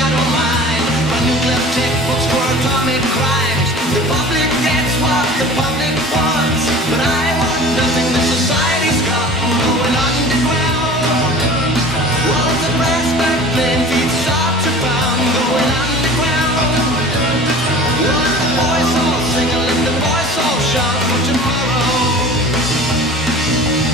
don't mind. My nuclear textbooks for atomic crimes. The public gets what the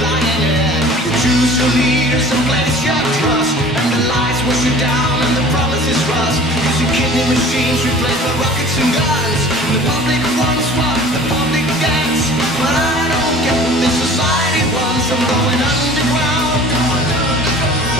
You choose your leaders and place your trust. And the lies wash you down and the promises rust. Using kidney machines replaced by rockets and guns. And the public wants what the public gets. But I don't get what this society wants. I'm going underground.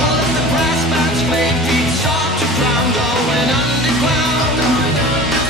All of the brass bands play soft. Going underground.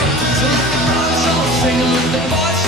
Let the all sing let the boys